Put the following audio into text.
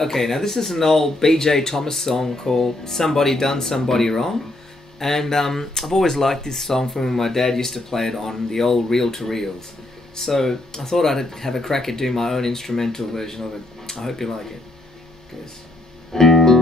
Okay, now this is an old BJ Thomas song called Somebody Done Somebody Wrong. And um, I've always liked this song from when my dad used to play it on the old reel to reels. So I thought I'd have a crack at doing my own instrumental version of it. I hope you like it. Goes.